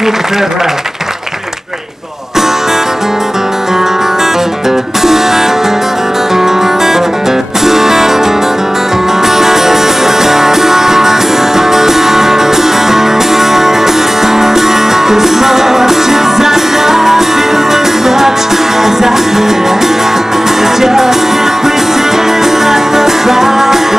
Take the third round. Two, three, four.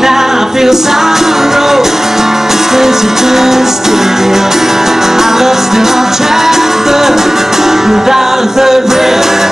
Now I feel sorrow. It's cause you just. I still on track, but without a third rail.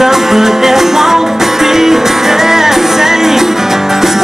But it won't be the same.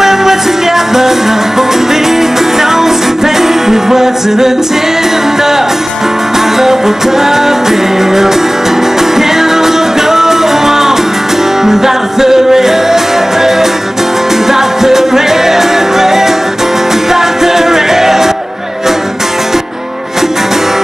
when we're together, love only knows pain with words and a tender. I love will prevail. Can we go on without a third? Without a? Without rail?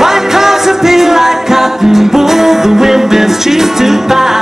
White cars appear like cotton wool, the wind bends cheek to bow.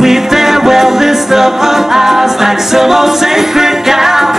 As we well love of ours, like some old sacred cow.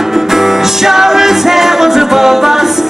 Sure as heaven's above us,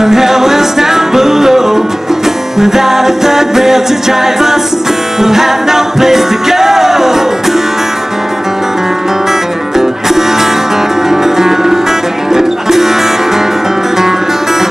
and hell is down below. Without a third rail to drive us, we'll have no place to go.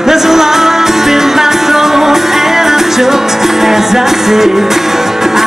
There's a lump in my throat and I choked as I say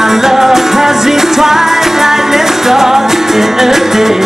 our love has twilight in a day.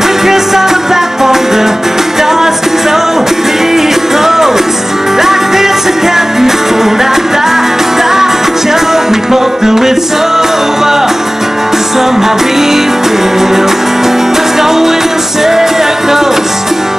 We kissed on the platform, the so Like this it can't be that, show We both it's over. Somehow we feel in circles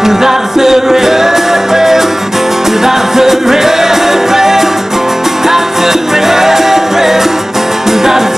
without a third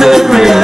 Yeah.